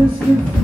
Just to